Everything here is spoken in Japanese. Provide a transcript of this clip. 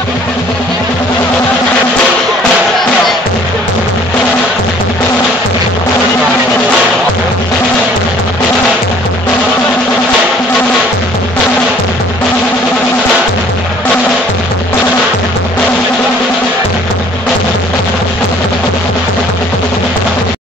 ハハハハ!